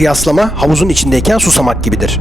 Kıyaslama havuzun içindeyken susamak gibidir.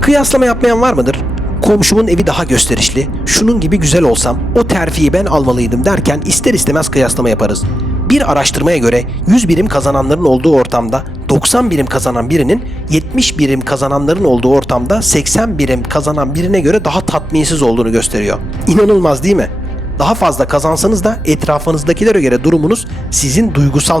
Kıyaslama yapmayan var mıdır? Komşumun evi daha gösterişli, şunun gibi güzel olsam, o terfiyi ben almalıydım derken ister istemez kıyaslama yaparız. Bir araştırmaya göre 100 birim kazananların olduğu ortamda 90 birim kazanan birinin 70 birim kazananların olduğu ortamda 80 birim kazanan birine göre daha tatminsiz olduğunu gösteriyor. İnanılmaz değil mi? Daha fazla kazansanız da etrafınızdakilere göre durumunuz sizin duygusal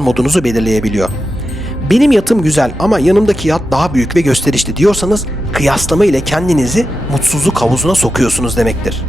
modunuzu belirleyebiliyor. Benim yatım güzel ama yanımdaki yat daha büyük ve gösterişli diyorsanız kıyaslama ile kendinizi mutsuzluk havuzuna sokuyorsunuz demektir.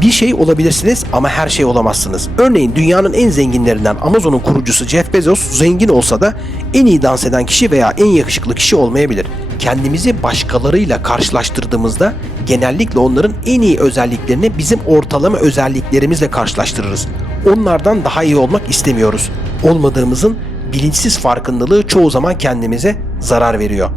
Bir şey olabilirsiniz ama her şey olamazsınız. Örneğin dünyanın en zenginlerinden Amazon'un kurucusu Jeff Bezos zengin olsa da en iyi dans eden kişi veya en yakışıklı kişi olmayabilir. Kendimizi başkalarıyla karşılaştırdığımızda genellikle onların en iyi özelliklerini bizim ortalama özelliklerimizle karşılaştırırız. Onlardan daha iyi olmak istemiyoruz. Olmadığımızın bilinçsiz farkındalığı çoğu zaman kendimize zarar veriyor.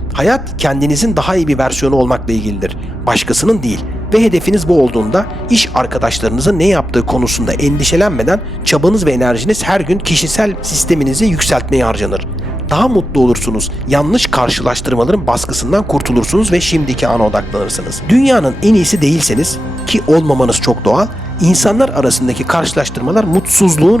Hayat kendinizin daha iyi bir versiyonu olmakla ilgilidir. Başkasının değil ve hedefiniz bu olduğunda iş arkadaşlarınızın ne yaptığı konusunda endişelenmeden çabanız ve enerjiniz her gün kişisel sisteminizi yükseltmeye harcanır. Daha mutlu olursunuz. Yanlış karşılaştırmaların baskısından kurtulursunuz ve şimdiki ana odaklanırsınız. Dünyanın en iyisi değilseniz ki olmamanız çok doğal, insanlar arasındaki karşılaştırmalar mutsuzluğun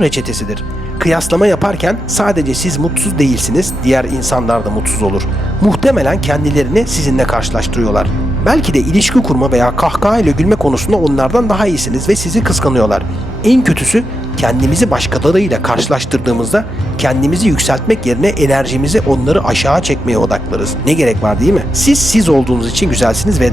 reçetesidir. Kıyaslama yaparken sadece siz mutsuz değilsiniz, diğer insanlar da mutsuz olur. Muhtemelen kendilerini sizinle karşılaştırıyorlar. Belki de ilişki kurma veya kahkaha ile gülme konusunda onlardan daha iyisiniz ve sizi kıskanıyorlar. En kötüsü kendimizi başkalarıyla karşılaştırdığımızda kendimizi yükseltmek yerine enerjimizi onları aşağı çekmeye odaklarız. Ne gerek var değil mi? Siz siz olduğunuz için güzelsiniz ve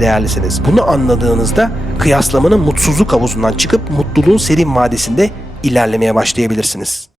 değerlisiniz. Bunu anladığınızda kıyaslamanın mutsuzluk havuzundan çıkıp mutluluğun serin vadisinde ilerlemeye başlayabilirsiniz.